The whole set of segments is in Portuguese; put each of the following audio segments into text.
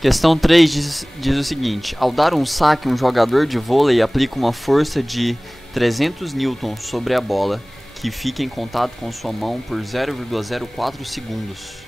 Questão 3 diz, diz o seguinte: Ao dar um saque, um jogador de vôlei aplica uma força de 300 newtons sobre a bola, que fica em contato com sua mão por 0,04 segundos.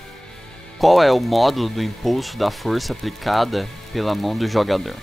Qual é o módulo do impulso da força aplicada pela mão do jogador?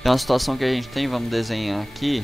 Então a situação que a gente tem, vamos desenhar aqui,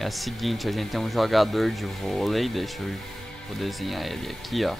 é a seguinte, a gente tem um jogador de vôlei, deixa eu vou desenhar ele aqui, ó.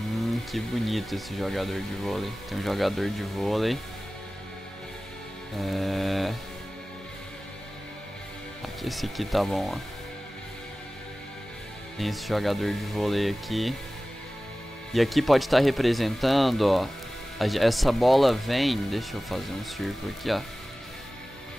Hum, que bonito esse jogador de vôlei. Tem um jogador de vôlei. É... Aqui, esse aqui tá bom, ó. Tem esse jogador de vôlei aqui. E aqui pode estar representando, ó. Essa bola vem, deixa eu fazer um círculo aqui, ó.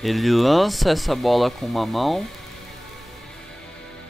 Ele lança essa bola com uma mão.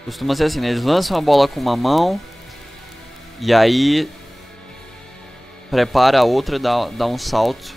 Costuma ser assim, né? Eles lançam a bola com uma mão. E aí prepara a outra, dá, dá um salto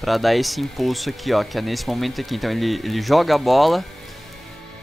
para dar esse impulso aqui, ó, que é nesse momento aqui. Então ele, ele joga a bola,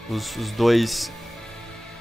os, os dois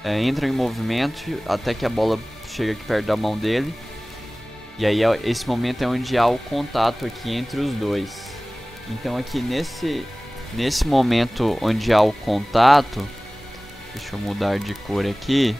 é, entram em movimento até que a bola chega aqui perto da mão dele. E aí é, esse momento é onde há o contato aqui entre os dois. Então aqui nesse nesse momento onde há o contato, deixa eu mudar de cor aqui.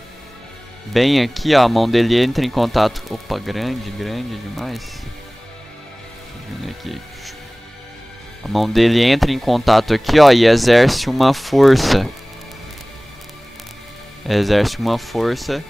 Bem aqui, ó, a mão dele entra em contato. Opa, grande, grande demais. aqui. A mão dele entra em contato aqui, ó, e exerce uma força. Exerce uma força.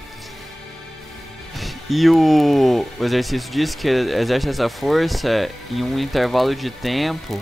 E o, o exercício diz que exerce essa força em um intervalo de tempo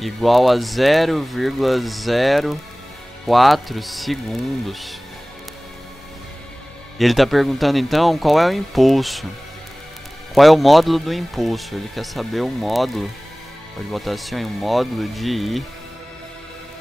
igual a 0,04 segundos. Ele está perguntando então qual é o impulso. Qual é o módulo do impulso? Ele quer saber o módulo. Pode botar assim, ó, o módulo de I.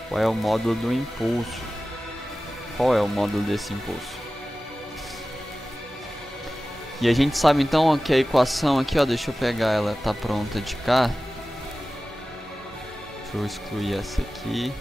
Qual é o módulo do impulso? Qual é o módulo desse impulso? E a gente sabe então que a equação aqui, ó, deixa eu pegar ela, tá pronta de cá. Deixa eu excluir essa aqui.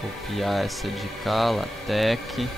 Copiar essa de cá, LaTeX.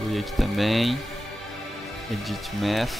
Aqui também. Edit Math.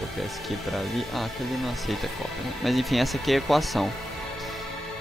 Copiar esse aqui pra ali. Ah, aquele não aceita cópia, né? Mas enfim, essa aqui é a equação.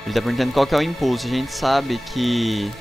Ele está perguntando qual que é o impulso. A gente sabe que...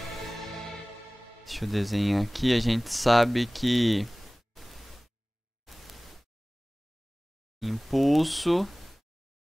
Deixa eu desenhar aqui. A gente sabe que... Impulso,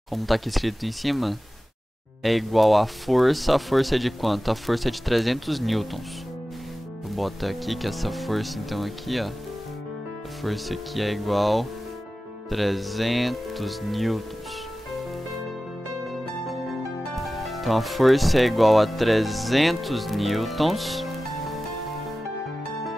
como está aqui escrito em cima, é igual a força. A força é de quanto? A força é de 300 newtons. Vou botar aqui que essa força então aqui, ó. A força aqui é igual 300 newtons. Então a força é igual a 300 newtons.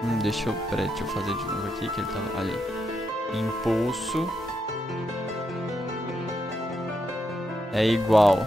Hum, deixa eu, peraí, deixa eu fazer de novo aqui que ele tava ali. Impulso é igual.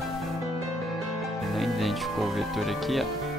Ele não identificou o vetor aqui, ó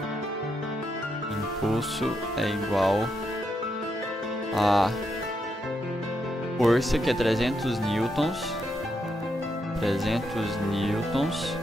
impulso é igual a força que é 300 newtons 300 newtons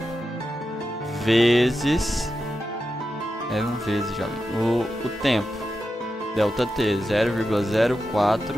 vezes é um vezes já o, o tempo delta t 0,04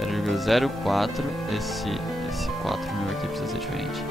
0,04 esse esse 4 mil aqui precisa ser diferente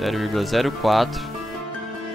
0,04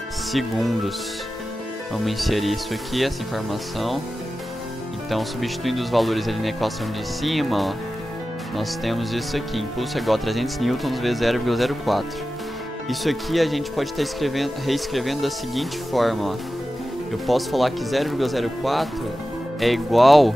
segundos Vamos inserir isso aqui, essa informação. Então, substituindo os valores ali na equação de cima, ó, nós temos isso aqui. Impulso é igual a 300 newtons vezes 0,04. Isso aqui a gente pode estar escrevendo, reescrevendo da seguinte forma. Ó. Eu posso falar que 0,04 é igual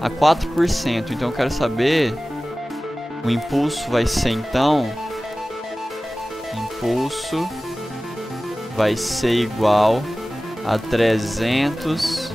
a 4%. Então, eu quero saber... O impulso vai ser, então... Impulso vai ser igual a 300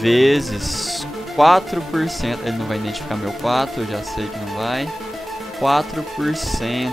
vezes 4%. Ele não vai identificar meu 4, eu já sei que não vai. 4%.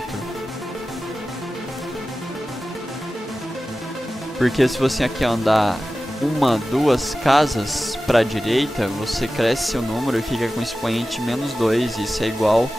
Porque se você aqui andar uma, duas casas para a direita, você cresce seu número e fica com expoente menos 2. Isso é igual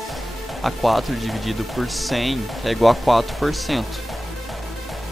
a 4 dividido por 100, que é igual a 4%.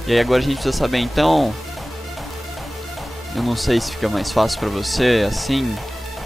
E aí agora a gente precisa saber então eu não sei se fica mais fácil para você, assim,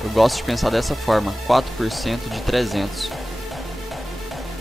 eu gosto de pensar dessa forma, 4% de 300.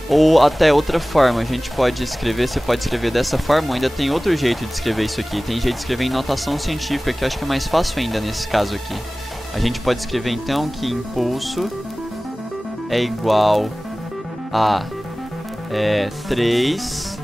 Ou até outra forma, a gente pode escrever, você pode escrever dessa forma, ou ainda tem outro jeito de escrever isso aqui. Tem jeito de escrever em notação científica, que eu acho que é mais fácil ainda nesse caso aqui. A gente pode escrever então que impulso é igual a é, 3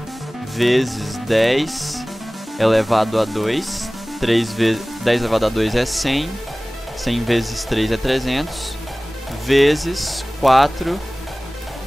vezes 10 elevado a 2. 3 vezes 10 elevado a 2 é 100. 100 vezes 3 é 300. Vezes 4. Ele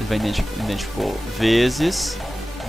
vai identificar vezes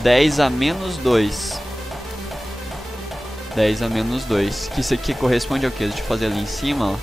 10 a menos 2. 10 a menos 2. Que isso aqui corresponde ao que? Deixa eu fazer ali em cima, ó.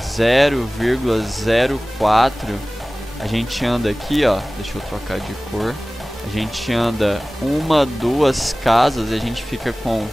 0,04 a gente anda aqui, ó. Deixa eu trocar de cor. A gente anda uma, duas casas e a gente fica com,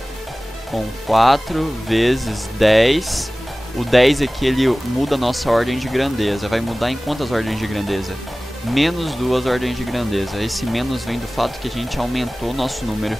com 4 vezes 10. O 10 aqui ele muda a nossa ordem de grandeza. Vai mudar em quantas ordens de grandeza? Menos duas ordens de grandeza. Esse menos vem do fato que a gente aumentou o nosso número.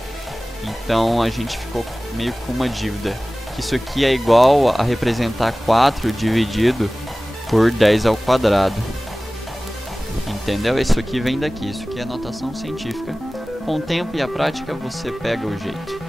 Então a gente ficou meio com uma dívida. Isso aqui é igual a representar 4 dividido por 10 ao quadrado. Entendeu? Isso aqui vem daqui, isso aqui é notação científica. Com o tempo e a prática você pega o jeito.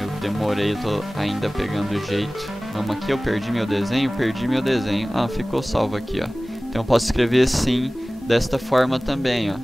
Eu demorei, eu tô ainda pegando o jeito. Vamos aqui, eu perdi meu desenho, perdi meu desenho. Ah, ficou salvo aqui, ó. Então eu posso escrever assim, desta forma também, ó.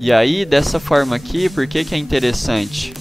E aí, dessa forma aqui, por que que é interessante?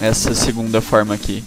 Essa segunda forma aqui.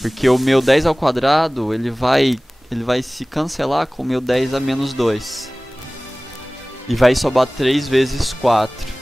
Porque o meu 10 ao quadrado, ele vai ele vai se cancelar com o meu 10 a menos 2. E vai sobrar 3 vezes 4.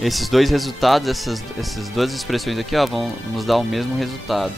Esses dois resultados, essas, essas duas expressões aqui ó, vão nos dar o mesmo resultado.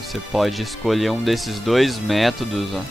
Você pode escolher um desses dois métodos. Ó.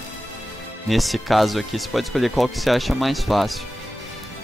Nesse caso aqui, você pode escolher qual que você acha mais fácil.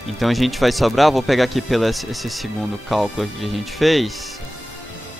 Então a gente vai sobrar, vou pegar aqui pelo esse segundo cálculo que a gente fez.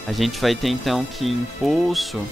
A gente vai ter então que impulso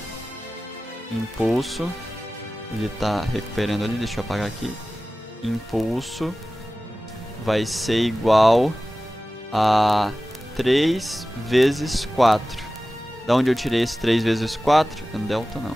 impulso, ele está recuperando ali, deixa eu apagar aqui. Impulso vai ser igual a 3 vezes 4. Da onde eu tirei esse 3 vezes 4? É delta não.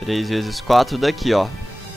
3 vezes 4 daqui, ó.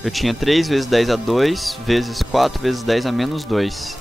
Eu tinha 3 vezes 10 a 2, vezes 4 vezes 10 a menos 2.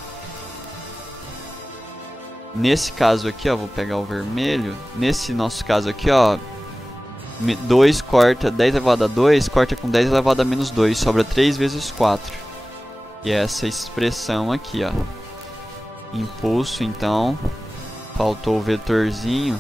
Nesse caso aqui, ó, vou pegar o vermelho. Nesse nosso caso aqui, ó, 2 corta 10 elevado a 2, corta com 10 elevado a menos 2, sobra 3 vezes 4. E é essa expressão aqui, ó. Impulso, então, faltou o vetorzinho.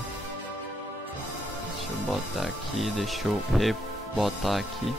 Deixa eu botar aqui, deixa eu rebotar aqui.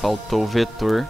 Faltou o vetor.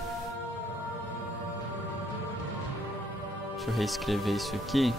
Deixa eu reescrever isso aqui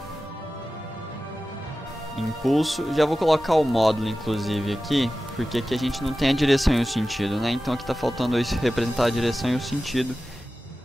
impulso. Já vou colocar o módulo, inclusive, aqui, porque aqui a gente não tem a direção e o sentido, né? Então aqui está faltando isso, representar a direção e o sentido.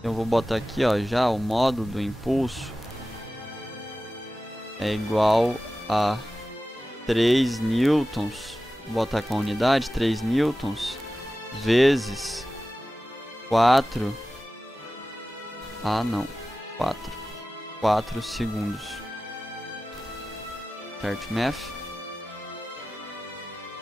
Eu vou botar aqui, ó, já o módulo do impulso é igual a 3 newtons, vou botar com a unidade, 3 newtons, vezes 4, ah não, 4, 4 segundos start math.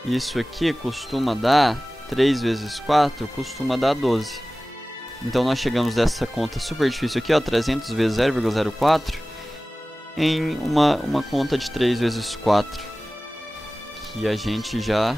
Isso aqui costuma dar 3 vezes 4 costuma dar 12. Então nós chegamos dessa conta super difícil aqui, ó, 300 vezes 0,04 em uma, uma conta de 3 vezes 4 que a gente já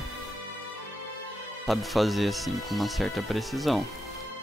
sabe fazer assim com uma certa precisão.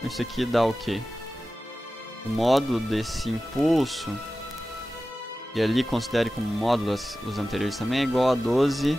Isso aqui dá o que? O módulo desse impulso e ali considere como módulo os anteriores também, é igual a 12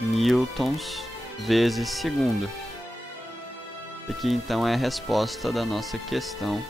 newtons vezes segundo. Aqui então é a resposta da nossa questão.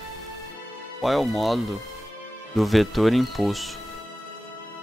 Qual é o módulo do vetor impulso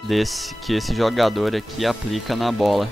desse que esse jogador aqui aplica na bola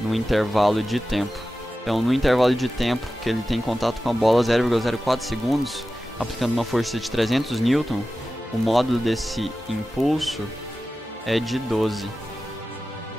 no intervalo de tempo? Então, no intervalo de tempo que ele tem contato com a bola 0,04 segundos, aplicando uma força de 300 newton, o módulo desse impulso é de 12.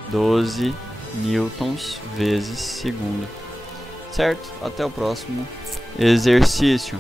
12 newtons vezes segundo. Certo? Até o próximo exercício.